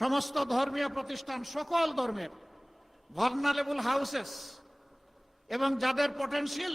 সমস্ত ধর্মীয় প্রতিষ্ঠান, সকল ধর্মের ভার্নালেবল হাউসেস এবং যাদের পটেনশিয়াল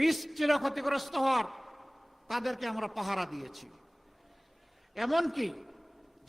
রিস্ক ছিল ক্ষতিগ্রস্ত হওয়ার, তাদেরকে আমরা পাহারা দিয়েছি। এমনকি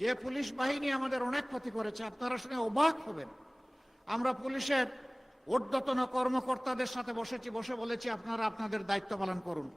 যে পুলিশ বাহিনী আমাদের অনেক ক্ষতি করেছে, আপনারা শুনে অবাক হবেন। আমরা পুলিশের ঊর্ধ্বতন কর্মকর্তাদের সাথে বসেছি, বসে বলেছি, আপনারা আপনাদের দায়িত্ব পালন করুন।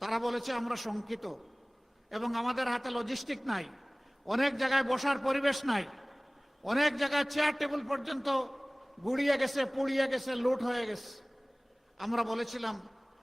তারা বলেছে, আমরা শঙ্কিত এবং আমাদের হাতে লজিস্টিক নাই। অনেক জায়গায় বসার পরিবেশ নাই। অনেক জায়গায় চেয়ার টেবিল পর্যন্ত গুড়িয়ে গেছে, পুড়িয়ে গেছে লুট হয়ে গেছে। আমরা বলেছিলাম,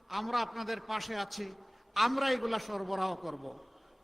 আমরা আপনাদের পাশে আছি, আমরা এগুলা সরবরাহ করব।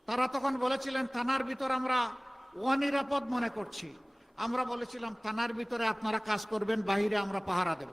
তারা তখন বলেছিলেন, থানার ভিতর আমরা অনিরাপদ মনে করছি। আমরা বলেছিলাম, থানার ভিতরে আপনারা কাজ করবেন, বাহিরে আমরা পাহারা দেব।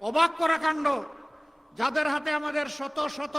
অবাক করা কাণ্ড, যাদের হাতে আমাদের শত শত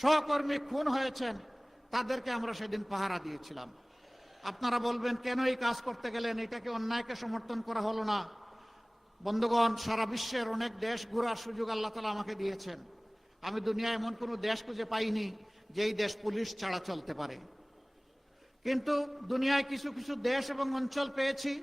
সহকর্মী খুন হয়েছেন তাদেরকে আমরা সেদিন পাহারা দিয়েছিলাম। আপনারা বলবেন, কেন এই কাজ করতে গেলেন? এটাকে অন্যায়কে সমর্থন করা হলো না। বন্ধুগণ, সারা বিশ্বের অনেক দেশ ঘোরার সুযোগ আল্লাহ তালা আমাকে দিয়েছেন। আমি দুনিয়ায় এমন কোনো দেশ খুঁজে পাইনি, যেই দেশ পুলিশ ছাড়া চলতে পারে। কিন্তু দুনিয়ায় কিছু কিছু দেশ এবং অঞ্চল পেয়েছি,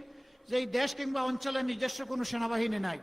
যেই দেশ কিংবা অঞ্চলে নিজস্ব কোনো সেনাবাহিনী নাই।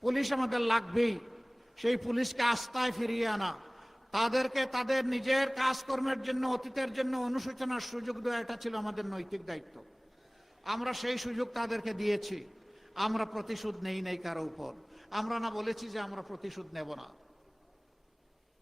পুলিশ আমাদের লাগবেই। সেই পুলিশকে আস্থায় ফিরিয়ে আনা। তাদেরকে তাদের নিজের কাজকর্মের জন্য, অতীতের জন্য অনুশোচনার সুযোগ দেওয়া, এটা ছিল আমাদের নৈতিক দায়িত্ব। আমরা সেই সুযোগ তাদেরকে দিয়েছি। আমরা প্রতিশোধ নেই নেই কারও উপর। আমরা না বলেছি যে আমরা প্রতিশোধ নেব না।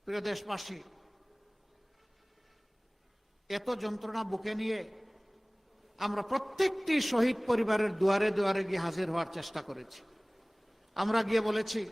প্রিয় দেশবাসী, এত যন্ত্রণা বুকে নিয়ে আমরা প্রত্যেকটি শহীদ পরিবারের দুয়ারে দুয়ারে গিয়ে হাজির হওয়ার চেষ্টা করেছি। আমরা গিয়ে বলেছি,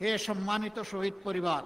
হে সম্মানিত শহীদ পরিবার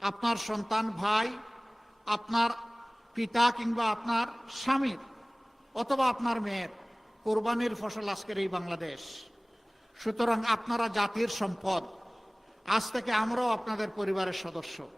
আপনার সন্তান ভাই, আপনার পিতা কিংবা আপনার স্বামীর অথবা আপনার মেয়ের কোরবানির ফসল আজকের এই বাংলাদেশ। সুতরাং আপনারা জাতির সম্পদ। আজ থেকে আমরাও আপনাদের পরিবারের সদস্য।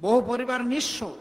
বহু পরিবার নিঃস্ব।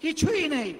কিছুই নেই।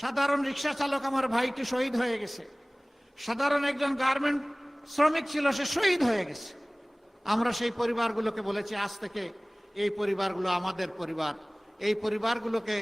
সাধারণ রিক্সা চালক আমার ভাইটি শহীদ হয়ে গেছে। সাধারণ একজন গার্মেন্ট শ্রমিক ছিল সে শহীদ হয়ে গেছে। আমরা সেই পরিবারগুলোকে বলেছি, আজ থেকে এই পরিবারগুলো আমাদের পরিবার। এই পরিবারগুলোকে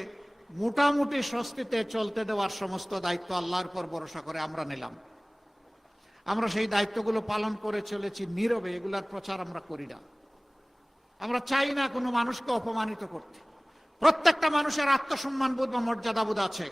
মোটামুটি স্বস্তিতে চলতে দেওয়ার সমস্ত দায়িত্ব আল্লাহর পর ভরসা করে আমরা নিলাম। আমরা সেই দায়িত্বগুলো পালন করে চলেছি নীরবে, এগুলার প্রচার আমরা করি না। আমরা চাই না কোনো মানুষকে অপমানিত করতে। প্রত্যেকটা মানুষের আত্মসম্মান বোধ বা মর্যাদাবোধ আছে।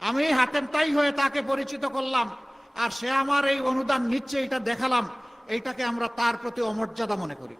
আমি হাতেম তাই হয়ে তাকে পরিচিত করলাম, আর সে আমার এই অনুদান নিচ্ছে, এটা দেখালাম, এইটাকে আমরা তার প্রতি অমর্যাদা মনে করি।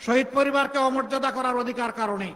শহীদ পরিবারকে অমর্যাদা করার অধিকার কারণে।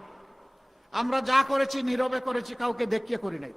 আমরা যা করেছি, নীরবে করেছি, কাউকে দেখিয়ে করি নাই।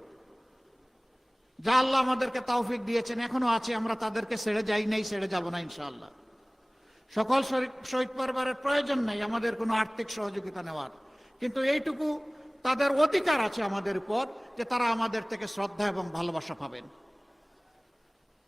যা আল্লাহ আমাদেরকে তৌফিক দিয়েছেন, এখনও আছে, আমরা তাদেরকে ছেড়ে যাই নাই, ছেড়ে যাব না, ইনশাআল্লাহ। সকল শহীদ পরিবারের প্রয়োজন নেই, আমাদের কোনো আর্থিক সহযোগিতা নেওয়ার। কিন্তু এইটুকু তাদের অধিকার আছে আমাদের উপর, যে তারা আমাদের থেকে শ্রদ্ধা এবং ভালোবাসা পাবেন।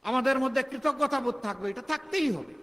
আমাদের মধ্যে কৃতজ্ঞতা বোধ থাকবে, এটা থাকতেই হবে।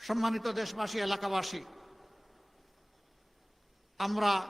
সম্মানিত দেশবাসী, এলাকাবাসী, আমরা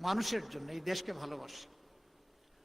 মানুষের জন্য এই দেশকে ভালোবাসি।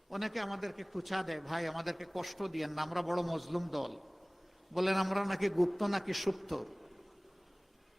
অনেকে আমাদেরকে খুচা দেয়, ভাই, আমাদেরকে কষ্ট দিয়েন না, আমরা বড় মজলুম দল। বলেন, আমরা নাকি গুপ্ত, নাকি সুপ্ত?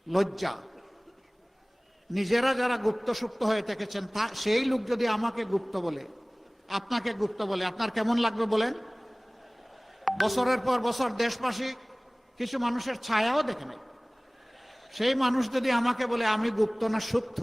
লজ্জা। নিজেরা যারা গুপ্ত, সুপ্ত হয়ে থেকেছেন, তা, সেই লোক যদি আমাকে গুপ্ত বলে, আপনাকে গুপ্ত বলে, আপনার কেমন লাগবে বলেন? বছরের পর বছর দেশবাসী কিছু মানুষের ছায়াও দেখে নেই। সেই মানুষ যদি আমাকে বলে, আমি গুপ্ত না সুপ্ত?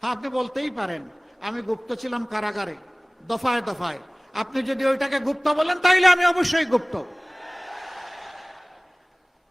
হ্যাঁ আপনি বলতেই পারেন, আমি গুপ্ত ছিলাম কারাগারে, দফায় দফায়। আপনি যদি ওইটাকে গুপ্ত বলেন, তাইলে আমি অবশ্যই গুপ্ত।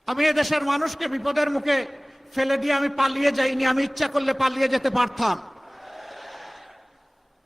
আমি এদেশের মানুষকে বিপদের মুখে ফেলে দিয়ে আমি পালিয়ে যাইনি, আমি ইচ্ছা করলে পালিয়ে যেতে পারতাম।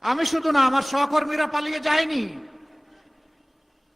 আমি শুধু না, আমার সহকর্মীরা পালিয়ে যায়নি।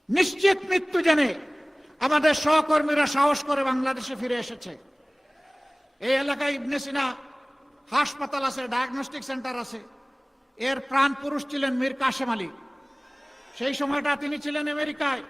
নিশ্চিত মৃত্যু জেনে আমাদের সহকর্মীরা সাহস করে বাংলাদেশে ফিরে এসেছে। এই এলাকায় ইবনে সিনা হাসপাতাল আছে ডায়াগনস্টিক সেন্টার আছে। এর প্রাণ পুরুষ ছিলেন মীর কাশেম আলী। সেই সময়টা তিনি ছিলেন আমেরিকায়।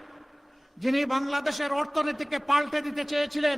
যিনি বাংলাদেশের অর্থনীতিকে পাল্টে দিতে চেয়েছিলেন,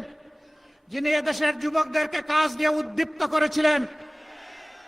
যিনি এদেশের যুবকদেরকে কাজ দিয়ে উদ্দীপ্ত করেছিলেন,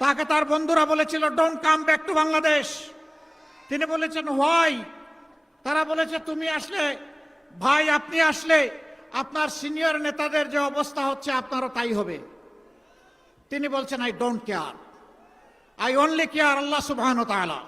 তাকে তার বন্ধুরা বলেছিল don't come back to Bangladesh তিনি বলেছেন হোয়াই তারা বলেছে, তুমি আসলে ভাই, আপনি আসলে আপনার সিনিয়র নেতাদের যে অবস্থা হচ্ছে, আপনারও তাই হবে। তিনি বলছেন I don't care I only care Allah সুবহান তাআলা।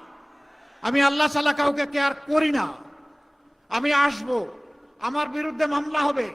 আমি আল্লাহ ছাড়া কাউকে কেয়ার করি না। আমি আসব, আমার বিরুদ্ধে মামলা হবে,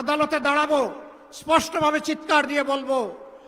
আদালতে দাঁড়াবো, স্পষ্টভাবে চিৎকার দিয়ে বলব,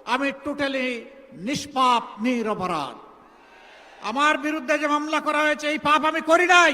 আমি টোটালি নিষ্পাপ, নিরপরাধ। আমার বিরুদ্ধে যে মামলা করা হয়েছে, এই পাপ আমি করি নাই,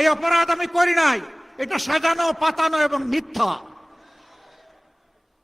এই অপরাধ আমি করি নাই। এটা সাজানো, পাতানো এবং মিথ্যা।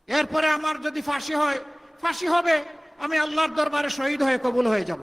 এরপরে আমার যদি ফাঁসি হয়, ফাঁসি হবে, আমি আল্লাহর দরবারে শহীদ হয়ে কবুল হয়ে যাব।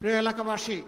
প্রিয় এলাকাবাসী,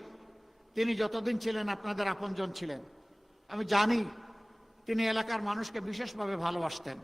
তিনি যতদিন ছিলেন আপনাদের আপনজন ছিলেন। আমি জানি তিনি এলাকার মানুষকে বিশেষভাবে ভালোবাসতেন।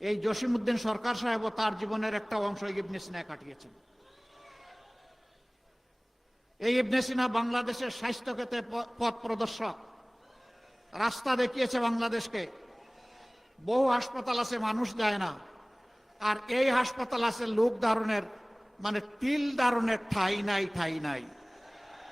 এই জসিমউদ্দিন সরকার সাহেবও তার জীবনের একটা অংশ ইবনে সিনায় কাটিয়েছেন। এই ইবনে সিনা বাংলাদেশের স্বাস্থ্যক্ষেত্রে প- পথ প্রদর্শক। রাস্তা দেখিয়েছে বাংলাদেশকে। বহু হাসপাতাল আছে, মানুষ যায় না। আর এই হাসপাতাল আছে লোক ধারণের মানে তিল ধারণের ঠাই নাই ঠাই নাই।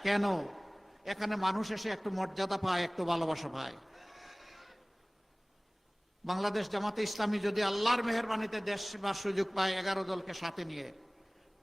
কেন? এখানে মানুষ এসে একটু মর্যাদা পায়, একটু ভালোবাসা পায়। বাংলাদেশ জামাতে ইসলামী যদি আল্লাহর মেহরবানিতে দেশ সেবার সুযোগ পায়, এগারো দলকে সাথে নিয়ে।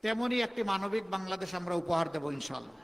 তেমনি একটি মানবিক বাংলাদেশ আমরা উপহার দেব ইনশাল্লাহ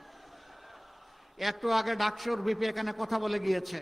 একটু আগে ডাকসুর বিপি এখানে কথা বলে গিয়েছে।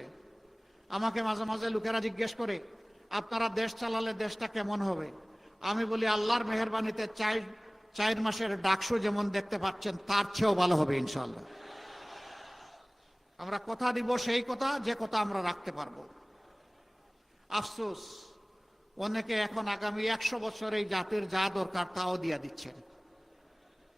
আমাকে মাঝে মাঝে লোকেরা জিজ্ঞেস করে, আপনারা দেশ চালালে দেশটা কেমন হবে? আমি বলি, আল্লাহর মেহরবানিতে চার চার মাসের ডাকসু যেমন দেখতে পাচ্ছেন, তার চেয়েও ভালো হবে ইনশাল্লাহ আমরা কথা দিব সেই কথা, যে কথা আমরা রাখতে পারব। আফসোস, অনেকে এখন আগামী একশো বছর এই জাতির যা দরকার তাও দিয়া দিচ্ছেন।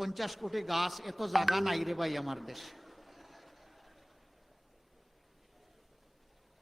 পঞ্চাশ কোটি গাছ এত জায়গা নাই রে ভাই আমার দেশে।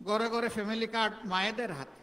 গড়ে গড়ে ফ্যামিলি কার্ড মায়েদের হাতে।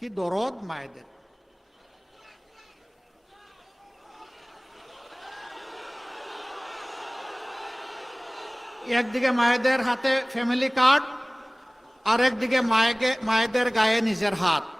কি দরদ মায়েদের। একদিকে মায়েদের হাতে ফ্যামিলি কার্ড আর একদিকে মায়েকে মায়েদের গায়ে নিজের হাত।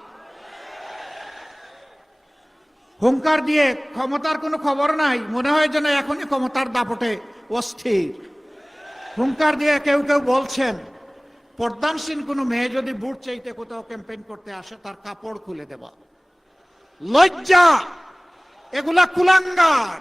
হুঙ্কার দিয়ে ক্ষমতার কোনো খবর নাই, মনে হয় যেন এখনই ক্ষমতার দাপটে অস্থির। হুঙ্কার দিয়ে কেউ কেউ বলছেন পর্দানসীন কোনো মেয়ে যদি বুট চাইতে কোথাও ক্যাম্পেইন করতে আসে, তার কাপড় খুলে দেওয়া লজ্জা! এগুলা কুলাঙ্গার!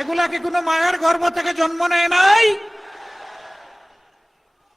এগুলা কি কোনো মায়ের গর্ভ থেকে জন্ম নেয় নাই?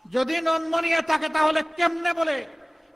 যদি জন্ম থাকে, তাহলে কেমনে বলে,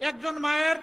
একজন মায়ের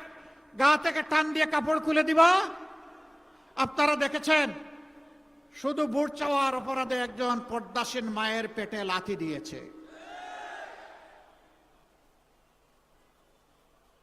গা থেকে টান দিয়ে কাপড় খুলে দিবা? আপনারা দেখেছেন? শুধু বুট চাওয়ার অপরাধে একজন পর্দাসীন মায়ের পেটে লাথি দিয়েছে।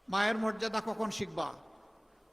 মায়ের মর্যাদা কখন শিখবা?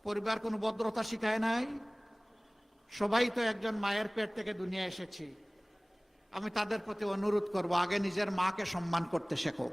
পরিবার কোনো ভদ্রতা শিখায় নাই? সবাই তো একজন মায়ের পেট থেকে দুনিয়া এসেছি। আমি তাদের প্রতি অনুরোধ করব, আগে নিজের মাকে সম্মান করতে শেখো।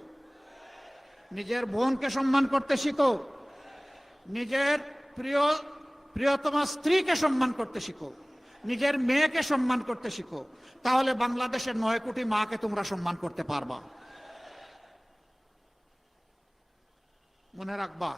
নিজের বোনকে সম্মান করতে শিখো। নিজের প্রিয় প্রিয়তমা স্ত্রীকে সম্মান করতে শিখো, নিজের মেয়েকে সম্মান করতে শিখো, তাহলে বাংলাদেশের নয় কোটি মাকে তোমরা সম্মান করতে পারবা। মনে রাখবা,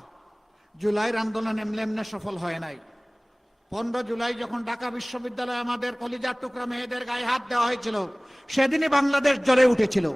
জুলাইয়ের আন্দোলন এমনি এমনি সফল হয় নাই। পনেরো জুলাই যখন ঢাকা বিশ্ববিদ্যালয়ে আমাদের কলিজার টুকরা মেয়েদের গায়ে হাত দেওয়া হয়েছিল, সেদিনই বাংলাদেশ জ্বলে উঠেছিল।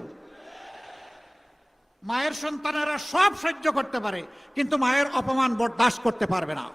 মায়ের সন্তানেরা সব সহ্য করতে পারে, কিন্তু মায়ের অপমান বরদাস্ত করতে পারবে না।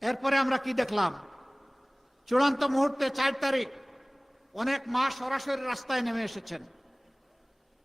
এরপরে আমরা কি দেখলাম? চূড়ান্ত মুহূর্তে চার তারিখ, অনেক মা সরাসরি রাস্তায় নেমে এসেছেন।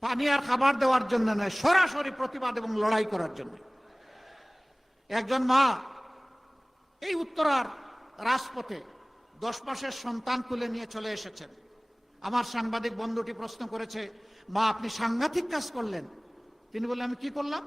পানি আর খাবার দেওয়ার জন্য নয়, সরাসরি প্রতিবাদ এবং লড়াই করার জন্য। একজন মা এই উত্তরার রাজপথে দশ মাসের সন্তান তুলে নিয়ে চলে এসেছেন। আমার সাংবাদিক বন্ধুটি প্রশ্ন করেছে, মা, আপনি সাংঘাতিক কাজ করলেন। তিনি বললেন, আমি কি করলাম?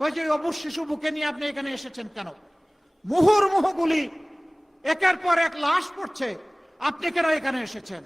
ওই যে শিশু বুকে নিয়ে আপনি এখানে এসেছেন কেন? মুহুর মুহ গুলি একের পর এক লাশ পড়ছে। আপনি কেন এখানে এসেছেন?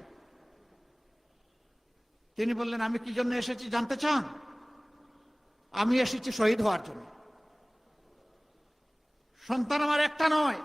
তিনি বললেন, আমি কি জন্য এসেছি জানতে চান? আমি এসেছি শহীদ হওয়ার জন্য। সন্তান আমার একটা নয়।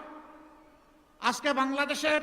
আজকে বাংলাদেশের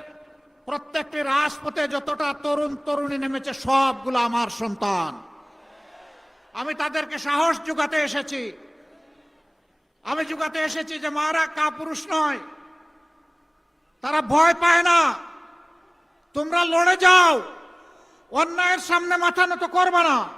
প্রত্যেকটি রাজপথে যতটা তরুণ তরুণী নেমেছে, সবগুলো আমার সন্তান। আমি তাদেরকে সাহস যোগাতে এসেছি। আমি যোগাতে এসেছি যে মারা কা পুরুষ নয়। তারা ভয় পায় না। তোমরা লড়ে যাও। অন্যায়ের সামনে মাথা নত করবে না।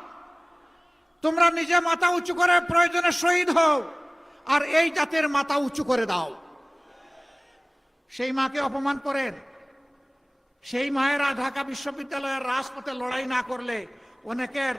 তোমরা নিজে মাথা উঁচু করে প্রয়োজনে শহীদ হও আর এই জাতের মাথা উঁচু করে দাও। সেই মাকে অপমান করেন। সেই মায়েরা ঢাকা বিশ্ববিদ্যালয়ের রাজপথে লড়াই না করলে অনেকের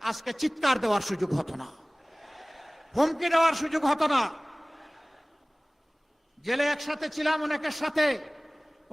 আজকে চিৎকার দেওয়ার সুযোগ হতো না। হুমকি দেওয়ার সুযোগ হতো না। জেলে একসাথে ছিলাম অনেকের সাথে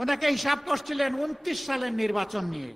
অনেকে হিসাব করছিলেন উনত্রিশ সালের নির্বাচন নিয়ে।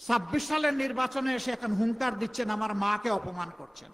ছাব্বিশ সালের নির্বাচনে এসে এখন হুঙ্কার দিচ্ছেন, আমার মাকে অপমান করছেন।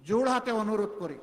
জোড় হাতে অনুরোধ করি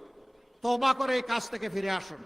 তবা করে এই কাজ থেকে ফিরে আসুন।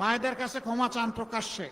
মায়েদের কাছে ক্ষমা চান প্রকাশ্যে,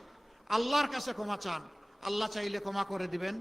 আল্লাহর কাছে ক্ষমা চান। আল্লাহ চাইলে ক্ষমা করে দিবেন,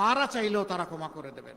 মারা চাইলেও তারা ক্ষমা করে দেবেন।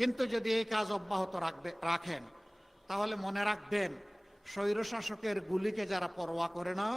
কিন্তু যদি এই কাজ অব্যাহত রাখবে রাখেন, তাহলে মনে রাখবেন, স্বৈরশাসকের গুলিকে যারা পরোয়া করে না,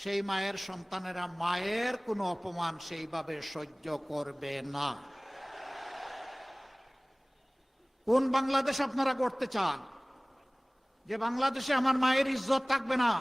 সেই মায়ের সন্তানেরা মায়ের কোনো অপমান সেইভাবে সহ্য করবে না। কোন বাংলাদেশ আপনারা করতে চান? যে বাংলাদেশে আমার মায়ের ইজ্জত থাকবে না,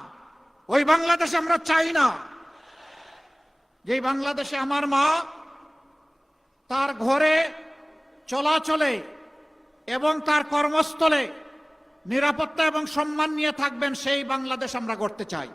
ওই বাংলাদেশ আমরা চাই না। যে বাংলাদেশে আমার মা, তার ঘরে চলাচলে এবং তার কর্মস্থলে নিরাপত্তা এবং সম্মান নিয়ে থাকবেন, সেই বাংলাদেশ আমরা করতে চাই।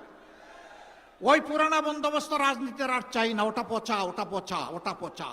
ওই পুরানা বন্দোবস্ত রাজনীতির আর চাই না, ওটা পচা ওটা পচা ওটা পচা।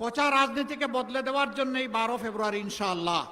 পচা রাজনীতিকে বদলে দেওয়ার জন্য এই বারো ফেব্রুয়ারি, ইনশাআল্লাহ।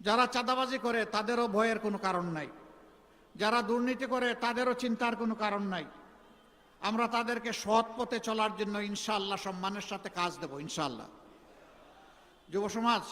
যারা চাঁদাবাজি করে, তাদেরও ভয়ের কোনো কারণ নাই। যারা দুর্নীতি করে, তাদেরও চিন্তার কোনো কারণ নাই। আমরা তাদেরকে সৎ পথে চলার জন্য ইনশাল্লাহ সম্মানের সাথে কাজ দেব ইনশাল্লাহ যুব সমাজ,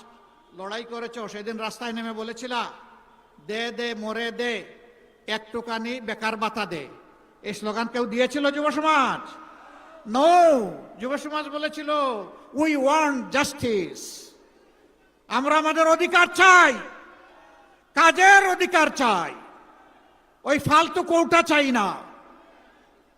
লড়াই করেছ, সেদিন রাস্তায় নেমে বলেছিলা, দে দে, মরে দে, একটুখানি বেকার বাতা দে। এই স্লোগান কেউ দিয়েছিল যুব সমাজ? নো যুব সমাজ বলেছিল উই ওয়ান্ট জাস্টিস আমরা আমাদের অধিকার চাই, কাজের অধিকার চাই। ওই ফালতু কৌটা চাই না।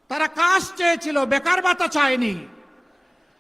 তারা কাজ চেয়েছিল, বেকার ভাতা চায়নি।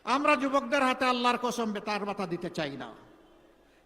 আমরা যুবকদের হাতে আল্লাহর কসম, বেকার ভাতা দিতে চাই না।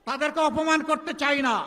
তাদেরকে অপমান করতে চাই না।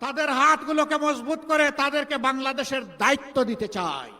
তাদের হাতগুলোকে মজবুত করে তাদেরকে বাংলাদেশের দায়িত্ব দিতে চাই।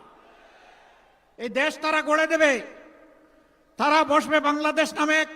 এই দেশ তারা গড়ে দেবে। তারা বসবে বাংলাদেশ নামে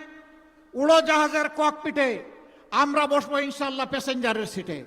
উড়োজাহাজের ককপিটে আমরা বসবো ইনশাল্লাহ প্যাসেঞ্জারের সিটে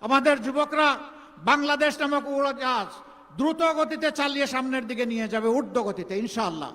আমাদের যুবকরা বাংলাদেশ নামক উড়োজাহাজ দ্রুত গতিতে চালিয়ে সামনের দিকে নিয়ে যাবে ঊর্ধ্ব গতিতে ইনশাআল্লাহ।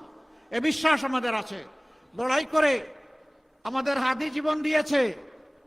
এ বিশ্বাস আমাদের আছে। লড়াই করে আমাদের হাদি জীবন দিয়েছে।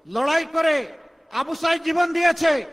লড়াই করে আবু সাইদ জীবন দিয়েছে।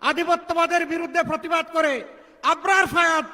আধিপত্যবাদের বিরুদ্ধে প্রতিবাদ করে আবরার ফায়াত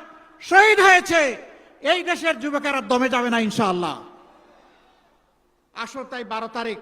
শহীদ হয়েছে। এই দেশের যুবকেরা দমে যাবে না, ইনশাআল্লাহ। আসো তাই বারো তারিখ,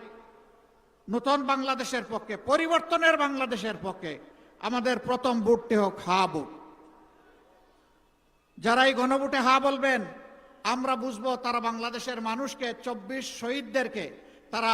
নতুন বাংলাদেশের পক্ষে, পরিবর্তনের বাংলাদেশের পক্ষে, আমাদের প্রথম বুটটি হোক, হা বুট যারা এই গণভোটে হা বলবেন, আমরা বুঝব তারা বাংলাদেশের মানুষকে, চব্বিশ শহীদদেরকে তারা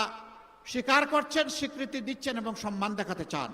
স্বীকার করছেন, স্বীকৃতি দিচ্ছেন এবং সম্মান দেখাতে চান।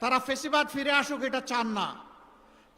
তারা ফেসিবাদ ফিরে আসুক, এটা চান না।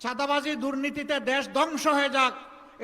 চাঁদাবাজি দুর্নীতিতে দেশ ধ্বংস হয়ে যাক,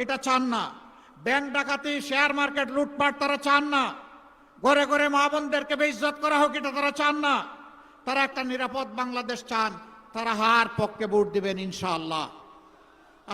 এটা চান না। ব্যাংক ডাকাতি, শেয়ার মার্কেট লুটপাট, তারা চান না। ঘরে ঘরে মা বোনদেরকে বেইজ্জত করা হোক, এটা তারা চান না। তারা একটা নিরাপদ বাংলাদেশ চান, তারা হার পক্ষে ভোট দিবেন, ইনশাআল্লাহ।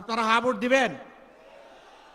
আপনারা হাবুট দিবেন?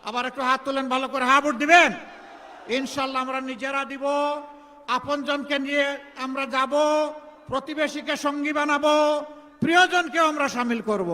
আবার একটু হাত তোলেন, ভালো করে হাবুট দিবেন? ইনশাল্লাহ আমরা নিজেরা দিব, আপনজনকে নিয়ে আমরা যাব, প্রতিবেশীকে সঙ্গী বানাবো, প্রিয়জনকেও আমরা সামিল করব।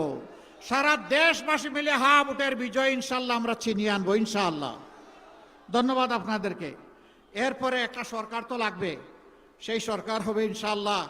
সারা দেশবাসী মিলে হা ভোটের বিজয় ইনশাল্লাহ আমরা ছিনিয়ে আনব ইনশাআল্লাহ ধন্যবাদ আপনাদেরকে। এরপরে একটা সরকার তো লাগবে। সেই সরকার হবে ইনশাল্লাহ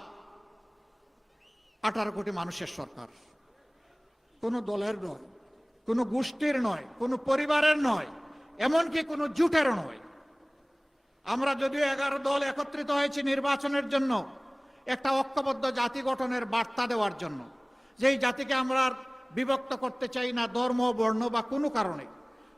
আঠারো কোটি মানুষের সরকার। কোনো দলের নয়। কোনো গোষ্ঠীর নয়, কোনো পরিবারের নয়, এমনকি কোনো জুটেরও নয়। আমরা যদিও এগারো দল একত্রিত হয়েছি নির্বাচনের জন্য, একটা ঐক্যবদ্ধ জাতি গঠনের বার্তা দেওয়ার জন্য। যেই জাতিকে আমরা বিভক্ত করতে চাই না, ধর্ম, বর্ণ বা কোনো কারণে।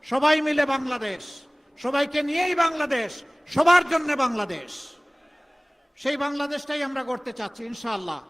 সবাই মিলে বাংলাদেশ, সবাইকে নিয়েই বাংলাদেশ, সবার জন্য বাংলাদেশ। সেই বাংলাদেশটাই আমরা করতে চাচ্ছি, ইনশাআল্লাহ।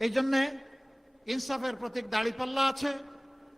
এই জন্যে ইনসাফের প্রতীক দাড়িপাল্লা আছে।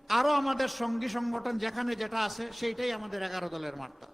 আরও আমাদের সঙ্গী সংগঠন যেখানে যেটা আছে, সেইটাই আমাদের এগারো দলের মাঠটা।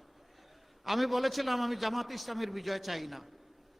আমি বলেছিলাম, আমি জামাত ইসলামের বিজয় চাই না।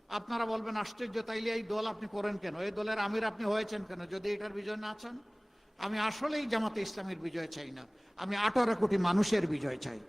আপনারা বলবেন, আশ্চর্য, তাইলে এই দল আপনি করেন কেন? এই দলের আমির আপনি হয়েছেন কেন? যদি এটার বিজয় না চান, আমি আসলেই জামাতে ইসলামের বিজয় চাই না। আমি আঠারো কোটি মানুষের বিজয় চাই।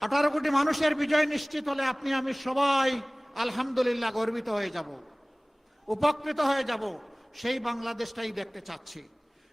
আঠারো কোটি মানুষের বিজয় নিশ্চিত হলে আপনি, আমি সবাই আলহামদুলিল্লাহ গর্বিত হয়ে যাব, উপকৃত হয়ে যাব। সেই বাংলাদেশটাই দেখতে চাচ্ছি।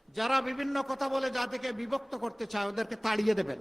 যারা বিভিন্ন কথা বলে জাতিকে বিভক্ত করতে চায়, ওদেরকে তাড়িয়ে দেবেন।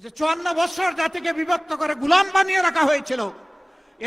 যে চুয়ান্ন বছর জাতিকে বিভক্ত করে গুলাম বানিয়ে রাখা হয়েছিল,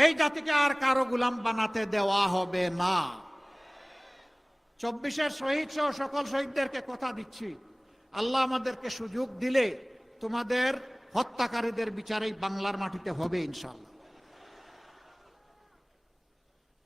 এই জাতিকে আর কারও গুলাম বানাতে দেওয়া হবে না। চব্বিশের শহীদ সহ সকল শহীদদেরকে কথা দিচ্ছি। আল্লাহ আমাদেরকে সুযোগ দিলে তোমাদের হত্যাকারীদের বিচারেই বাংলার মাটিতে হবে ইনশাল্লাহ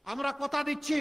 আমরা কথা দিচ্ছি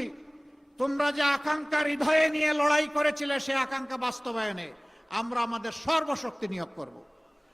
তোমরা যে আকাঙ্ক্ষা হৃদয়ে নিয়ে লড়াই করেছিলে সে আকাঙ্ক্ষা বাস্তবায়নে আমরা আমাদের সর্বশক্তি নিয়োগ করব।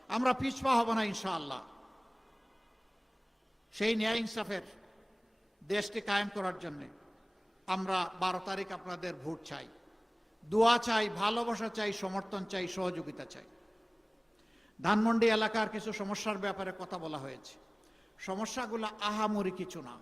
আমরা পিছপা হব না, ইনশাআল্লাহ। সেই ন্যায় ইনসাফের দেশটি কায়েম করার জন্য আমরা বারো তারিখ আপনাদের ভোট চাই। দোয়া চাই, ভালোবাসা চাই, সমর্থন চাই, সহযোগিতা চাই। ধানমন্ডি এলাকার কিছু সমস্যার ব্যাপারে কথা বলা হয়েছে। সমস্যাগুলো আহামরি কিছু না।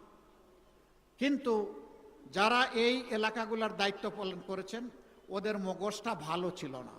কিন্তু যারা এই এলাকাগুলোর দায়িত্ব পালন করেছেন, ওদের মগজটা ভালো ছিল না।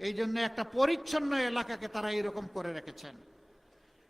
এই জন্য একটা পরিচ্ছন্ন এলাকাকে তারা এরকম করে রেখেছেন।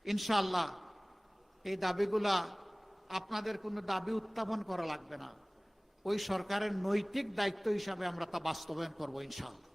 ইনশাল্লাহ এই দাবিগুলা আপনাদের কোনো দাবি উত্থাপন করা লাগবে না। ওই সরকারের নৈতিক দায়িত্ব হিসাবে আমরা তা বাস্তবায়ন করব ইনশাল্লাহ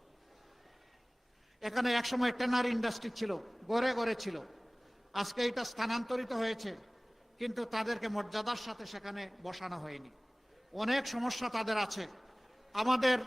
এখানে একসময় টেনার ইন্ডাস্ট্রি ছিল, গড়ে গড়ে ছিল। আজকে এটা স্থানান্তরিত হয়েছে। কিন্তু তাদেরকে মর্যাদার সাথে সেখানে বসানো হয়নি। অনেক সমস্যা তাদের আছে। আমাদের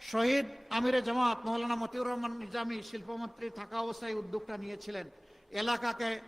শহীদ আমিরে জামাত মৌলানা মতিউর রহমান নিজামী শিল্পমন্ত্রী থাকা অবস্থায় উদ্যোগটা নিয়েছিলেন। এলাকাকে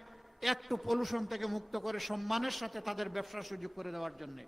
একটু পলিউশন থেকে মুক্ত করে সম্মানের সাথে তাদের ব্যবসার সুযোগ করে দেওয়ার জন্য।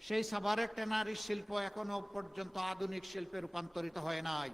সেই সাবারেক টেনারি শিল্প এখনও পর্যন্ত আধুনিক শিল্পে রূপান্তরিত হয় নাই।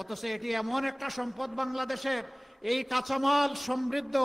অথচ এটি এমন একটা সম্পদ বাংলাদেশের। এই কাঁচামাল সমৃদ্ধ,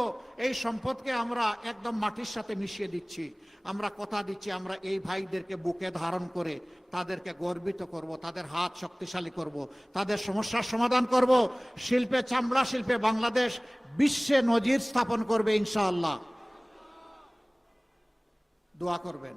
এই সম্পদকে আমরা একদম মাটির সাথে মিশিয়ে দিচ্ছি। আমরা কথা দিচ্ছি, আমরা এই ভাইদেরকে বুকে ধারণ করে তাদেরকে গর্বিত করব, তাদের হাত শক্তিশালী করব, তাদের সমস্যার সমাধান করব। শিল্পে চামড়া, শিল্পে বাংলাদেশ বিশ্বে নজির স্থাপন করবে ইনশাআল্লাহ। দোয়া করবেন।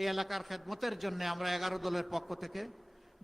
এই এলাকার খেদমতের জন্য আমরা এগারো দলের পক্ষ থেকে,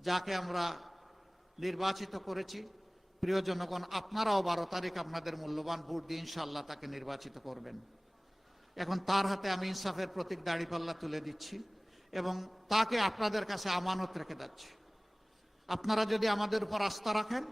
যাকে আমরা নির্বাচিত করেছি। প্রিয় জনগণ, আপনারাও বারো তারিখ আপনাদের মূল্যবান ভোট দিয়ে ইনশাল্লাহ তাকে নির্বাচিত করবেন। এখন তার হাতে আমি ইনসাফের প্রতীক দাড়িপাল্লা তুলে দিচ্ছি এবং তাকে আপনাদের কাছে আমানত রেখে যাচ্ছি। আপনারা যদি আমাদের উপর আস্থা রাখেন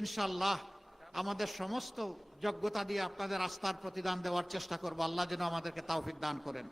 ইনশাল্লাহ আমাদের সমস্ত যোগ্যতা দিয়ে আপনাদের আস্থার প্রতিদান দেওয়ার চেষ্টা করব। আল্লাহ যেন আমাদেরকে তাওফিক দান করেন।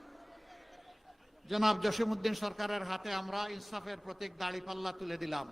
জনাব জসিমুদ্দিন সরকারের হাতে আমরা ইনসাফের প্রতীক দাড়িপাল্লা তুলে দিলাম।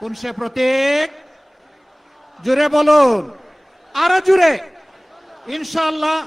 কোন সে প্রতীক? জুড়ে বলুন। আরও জুড়ে ইনশাল্লাহ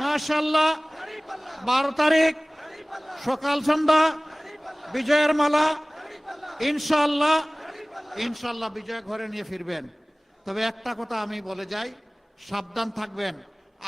মাশাল্লাহ বারো তারিখ, সকাল সন্ধ্যা, বিজয়ের মালা। ইনশাল্লাহ ইনশাল্লাহ বিজয় ঘরে নিয়ে ফিরবেন। তবে একটা কথা আমি বলে যাই, সাবধান থাকবেন,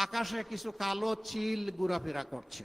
আকাশে কিছু কালো চিল ঘোরাফেরা করছে।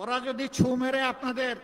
ওরা যদি ছু মেরে আপনাদের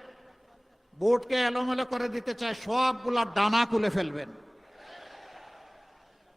বোর্ডকে এলোমেলো করে দিতে চায়, সবগুলা ডানা খুলে ফেলবেন।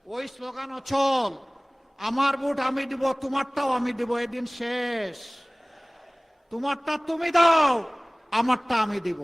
ওই স্লোগান চল আমার বুট আমি দিব, তোমারটাও আমি দিব, এদিন শেষ। তোমারটা তুমি দাও, আমারটা আমি দিব।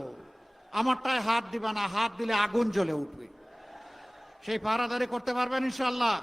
আমারটায় হাত দিবা না, হাত দিলে আগুন জ্বলে উঠবে। সেই পাহারাদারি করতে পারবেন ইনশাল্লাহ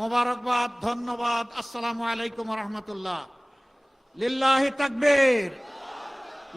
মোবারকবাদ, ধন্যবাদ, আসসালামু আলাইকুম রহমতুল্লাহ। লিল্লাহি তাকবীর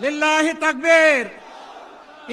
লিল্লাহি তাকবীর।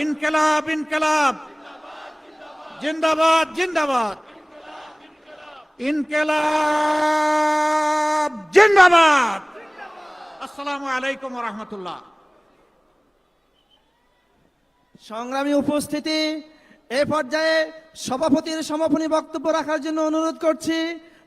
ইনকলাব ইনকলাব। জিন্দাবাদ জিন্দাবাদ। ইনকলাব, জিন্দাবাদ। আসসালামু আলাইকুম রহমতুল্লাহ। সংগ্রামী উপস্থিতি, এ পর্যায়ে সভাপতির সমাপনী বক্তব্য রাখার জন্য অনুরোধ করছি,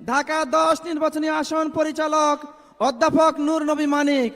ঢাকা দশ নির্বাচনী আসন পরিচালক অধ্যাপক নূর নবী মানিক,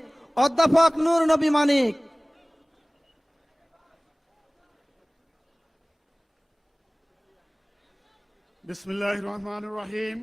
অধ্যাপক নূর নবী মানিক। রহমান রহিম।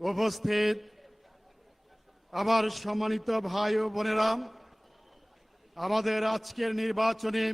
উপস্থিত আবার সম্মানিত ভাই ও বোনেরা, আমাদের আজকের নির্বাচনে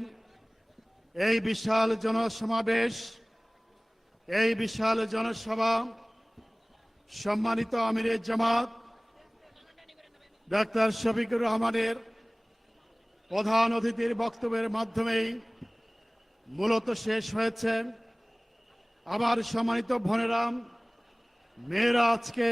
এই বিশাল জনসমাবেশ, এই বিশাল জনসভা সম্মানিত আমিরের জামাত, ডাক্তার শফিকুর রহমানের প্রধান অতিথির বক্তব্যের মাধ্যমেই মূলত শেষ হয়েছে। আমার সম্মানিত বোনেরা, মেয়েরা আজকে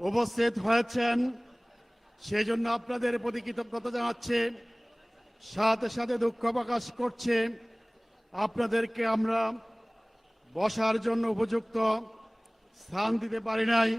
উপস্থিত হয়েছেন। সেই জন্য আপনাদের প্রতি কৃতজ্ঞতা জানাচ্ছে। সাথে সাথে দুঃখ প্রকাশ করছে। আপনাদেরকে আমরা বসার জন্য উপযুক্ত স্থান দিতে পারি নাই।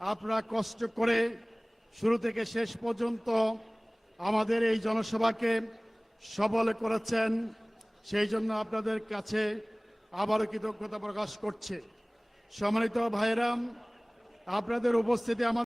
আপনারা কষ্ট করে শুরু থেকে শেষ পর্যন্ত আমাদের এই জনসভাকে সবল করেছেন। সেই জন্য আপনাদের কাছে আবারও কৃতজ্ঞতা প্রকাশ করছে। সম্মানিত ভাইরাম আপনাদের উপস্থিতি আমাদের